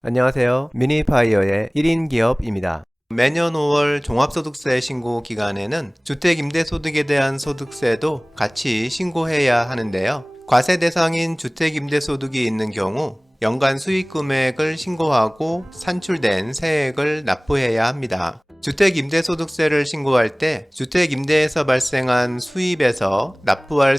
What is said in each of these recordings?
안녕하세요. 미니파이어의 1인 기업입니다. 매년 5월 종합소득세 신고 기간에는 주택 임대소득에 대한 소득세도 같이 신고해야 하는데요. 과세 대상인 주택 임대소득이 있는 경우 연간 수익 금액을 신고하고 산출된 세액을 납부해야 합니다. 주택임대소득세를 신고할 때 주택임대에서 발생한 수입에서 납부할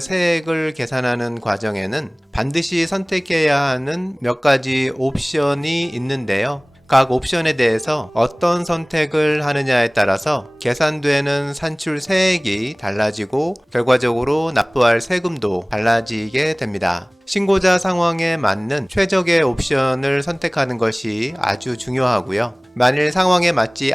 세액을 계산하는 과정에는 반드시 선택해야 하는 몇 가지 옵션이 있는데요. 각 옵션에 대해서 어떤 선택을 하느냐에 따라서 계산되는 산출 세액이 달라지고 결과적으로 납부할 세금도 달라지게 됩니다. 신고자 상황에 맞는 최적의 옵션을 선택하는 것이 아주 중요하고요. 만일 상황에 맞지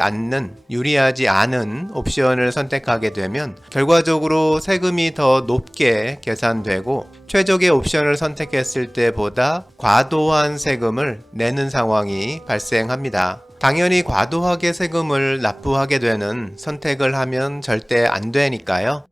않는 유리하지 않은 옵션을 선택하게 되면 결과적으로 세금이 더 높게 계산되고 최적의 옵션을 선택했을 때보다 과도한 세금을 내는 상황이 발생합니다. 당연히 과도하게 세금을 납부하게 되는 선택을 하면 절대 안 되니까요.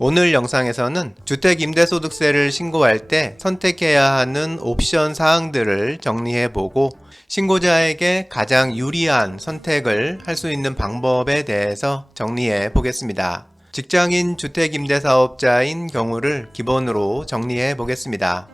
오늘 영상에서는 주택임대소득세를 신고할 때 선택해야 하는 옵션 사항들을 정리해 보고 신고자에게 가장 유리한 선택을 할 수 있는 방법에 대해서 정리해 보겠습니다. 직장인 주택임대사업자인 경우를 기본으로 정리해 보겠습니다.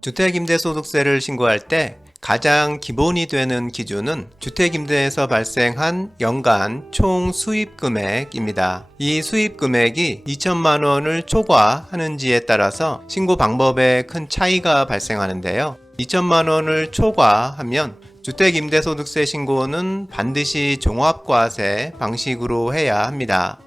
주택임대소득세를 신고할 때 가장 기본이 되는 기준은 주택임대에서 발생한 연간 총 수입 금액입니다. 이 수입 금액이 2천만 원을 초과하는지에 따라서 신고 방법에 큰 차이가 발생하는데요. 2천만 원을 초과하면 주택임대소득세 신고는 반드시 종합과세 방식으로 해야 합니다.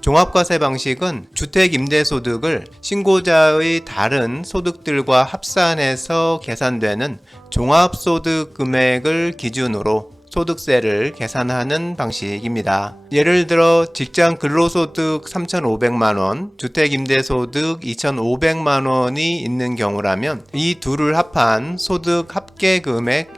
종합과세 방식은 주택 임대소득을 신고자의 다른 소득들과 합산해서 계산되는 종합소득 금액을 기준으로 소득세를 계산하는 방식입니다. 예를 들어 직장 근로소득 3,500만원, 주택 임대소득 2,500만원이 있는 경우라면 이 둘을 합한 소득 합계 금액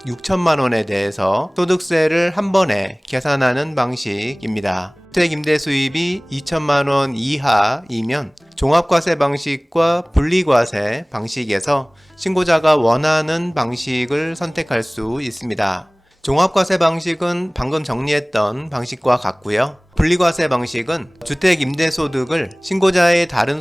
6천만원에 대해서 소득세를 한 번에 계산하는 방식입니다. 주택 임대 수입이 2천만 원 이하이면 종합과세 방식과 분리과세 방식에서 신고자가 원하는 방식을 선택할 수 있습니다. 종합과세 방식은 방금 정리했던 방식과 같고요. 분리과세 방식은 주택 임대소득을 신고자의 다른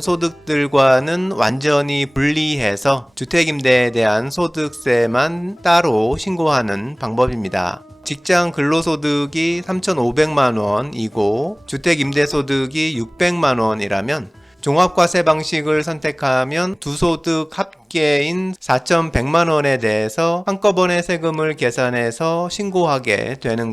소득들과는 완전히 분리해서 주택 임대에 대한 소득세만 따로 신고하는 방법입니다. 직장 근로소득이 3,500만 원이고 주택 임대소득이 600만 원이라면 종합과세 방식을 선택하면 두 소득 합계인 4,100만 원에 대해서 한꺼번에 세금을 계산해서 신고하게 되는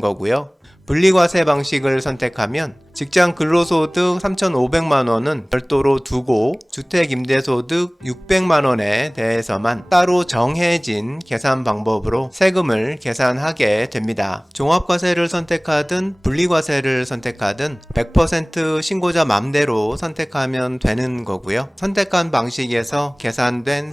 거고요. 분리과세 방식을 선택하면 직장 근로소득 3,500만 원은 별도로 두고 주택임대소득 600만 원에 대해서만 따로 정해진 계산 방법으로 세금을 계산하게 됩니다. 종합과세를 선택하든 분리과세를 선택하든 100% 신고자 맘대로 선택하면 되는 거고요. 선택한 방식에서 계산된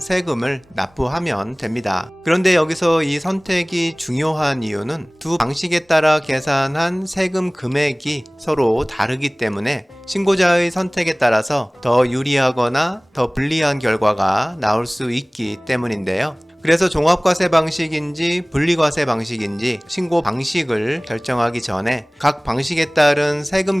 세금을 납부하면 됩니다. 그런데 여기서 이 선택이 중요한 이유는 두 방식에 따라 계산한 세금 금액이 서로 다르기 때문에 신고자의 선택에 따라서 더 유리하거나 더 불리한 결과가 나올 수 있기 때문인데요. 그래서 종합과세 방식인지 분리과세 방식인지 신고 방식을 결정하기 전에 각 방식에 따른 세금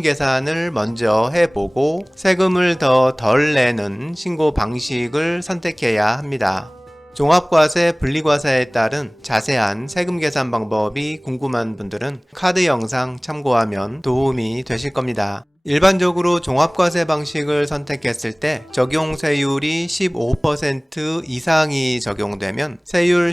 계산을 먼저 해보고 세금을 더 덜 내는 신고 방식을 선택해야 합니다. 종합과세, 분리과세에 따른 자세한 세금 계산 방법이 궁금한 분들은 카드 영상 참고하면 도움이 되실 겁니다. 일반적으로 종합과세 방식을 선택했을 때 적용 세율이 15% 이상이 적용되면 세율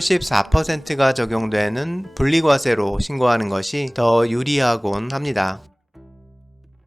14%가 적용되는 분리과세로 신고하는 것이 더 유리하곤 합니다.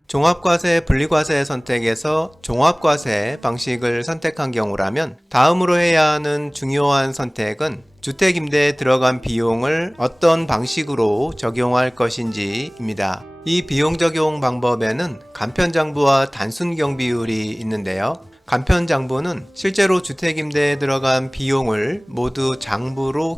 종합과세, 분리과세 선택에서 종합과세 방식을 선택한 경우라면 다음으로 해야 하는 중요한 선택은 주택임대에 들어간 비용을 어떤 방식으로 적용할 것인지입니다. 이 비용 적용 방법에는 간편장부와 단순 경 비율이 있는데요. 간편장부는 실제로 주택임대에 들어간 비용을 모두 장부로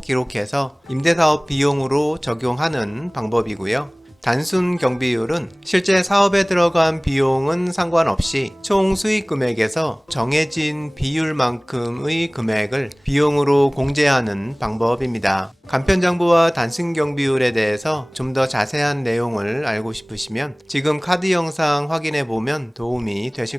기록해서 임대사업 비용으로 적용하는 방법이고요. 단순 경비율은 실제 사업에 들어간 비용은 상관없이 총 수익 금액에서 정해진 비율만큼의 금액을 비용으로 공제하는 방법입니다. 간편장부와 단순 경비율에 대해서 좀 더 자세한 내용을 알고 싶으시면 지금 카드 영상 확인해 보면 도움이 되실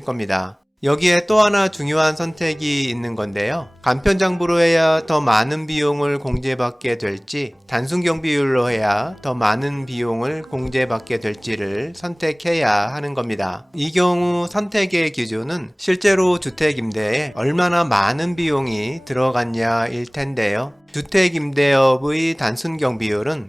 겁니다. 여기에 또 하나 중요한 선택이 있는 건데요. 간편장부로 해야 더 많은 비용을 공제받게 될지, 단순 경비율로 해야 더 많은 비용을 공제받게 될지를 선택해야 하는 겁니다. 이 경우 선택의 기준은 실제로 주택 임대에 얼마나 많은 비용이 들어갔냐일 텐데요. 주택 임대업의 단순 경비율은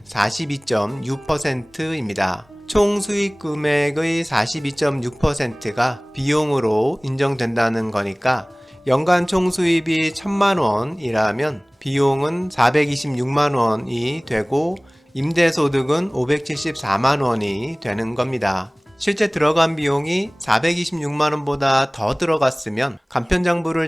42.6%입니다. 총 수익 금액의 42.6%가 비용으로 인정된다는 거니까 연간 총 수입이 1000만 원이라면 비용은 426만 원이 되고 임대소득은 574만 원이 되는 겁니다. 실제 들어간 비용이 426만원보다 더 들어갔으면 간편장부를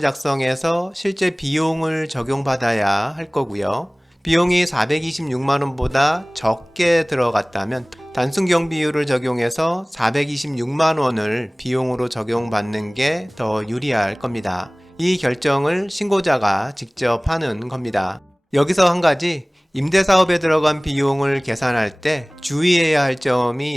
작성해서 실제 비용을 적용받아야 할 거고요. 비용이 426만원보다 적게 들어갔다면 단순 경비율을 적용해서 426만 원을 비용으로 적용받는 게 더 유리할 겁니다. 이 결정을 신고자가 직접 하는 겁니다. 여기서 한 가지 임대사업에 들어간 비용을 계산할 때 주의해야 할 점이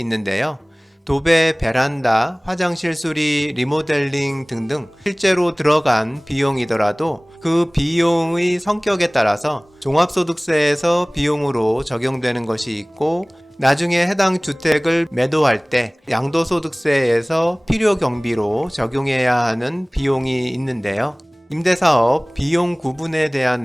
있는데요. 도배, 베란다, 화장실 수리, 리모델링 등등 실제로 들어간 비용이더라도 그 비용의 성격에 따라서 종합소득세에서 비용으로 적용되는 것이 있고 나중에 해당 주택을 매도할 때 양도소득세에서 필요 경비로 적용해야 하는 비용이 있는데요. 임대사업 비용 구분에 대한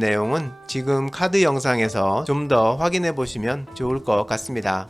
내용은 지금 카드 영상에서 좀 더 확인해 보시면 좋을 것 같습니다.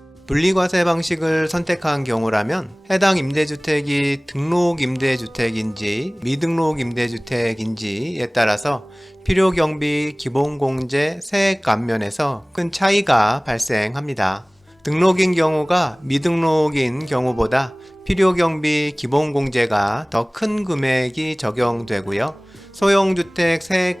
분리과세 방식을 선택한 경우라면 해당 임대주택이 등록 임대주택인지 미등록 임대주택인지에 따라서 필요경비, 기본공제, 세액 감면에서 큰 차이가 발생합니다. 등록인 경우가 미등록인 경우보다 필요경비, 기본공제가 더 큰 금액이 적용되고요. 소형주택 세액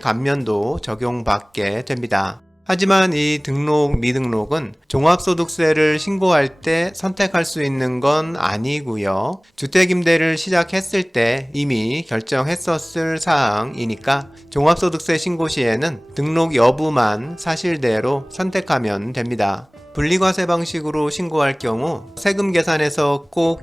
감면도 적용받게 됩니다. 하지만 이 등록, 미등록은 종합소득세를 신고할 때 선택할 수 있는 건 아니고요. 주택임대를 시작했을 때 이미 결정했었을 사항이니까 종합소득세 신고 시에는 등록 여부만 사실대로 선택하면 됩니다. 분리과세 방식으로 신고할 경우 세금 계산에서 꼭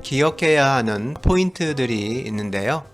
기억해야 하는 포인트들이 있는데요.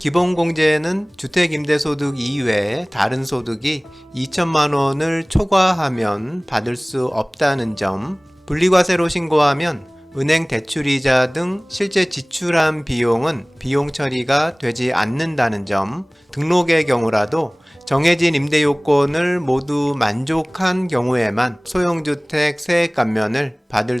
기본공제는 주택임대소득 이외에 다른 소득이 2천만 원을 초과하면 받을 수 없다는 점, 분리과세로 신고하면 은행 대출이자 등 실제 지출한 비용은 비용 처리가 되지 않는다는 점, 등록의 경우라도 정해진 임대 요건을 모두 만족한 경우에만 소형주택 세액 감면을 받을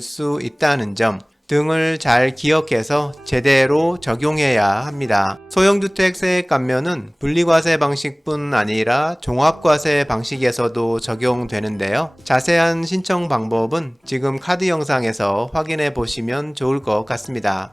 수 있다는 점, 등을 잘 기억해서 제대로 적용해야 합니다. 소형주택 세액 감면은 분리과세 방식뿐 아니라 종합과세 방식에서도 적용되는데요. 자세한 신청 방법은 지금 카드 영상에서 확인해 보시면 좋을 것 같습니다.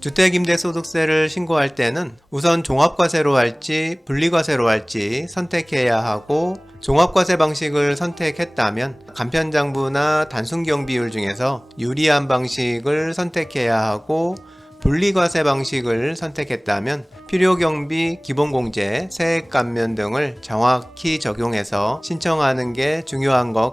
주택임대소득세를 신고할 때는 우선 종합과세로 할지 분리과세로 할지 선택해야 하고 종합과세 방식을 선택했다면 간편장부나 단순경비율 중에서 유리한 방식을 선택해야 하고 분리과세 방식을 선택했다면 필요경비, 기본공제, 세액 감면 등을 정확히 적용해서 신청하는 게 중요한 것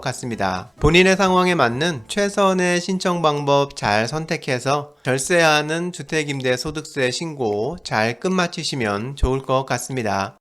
같습니다. 본인의 상황에 맞는 최선의 신청 방법 잘 선택해서 절세하는 주택임대 소득세 신고 잘 끝마치시면 좋을 것 같습니다.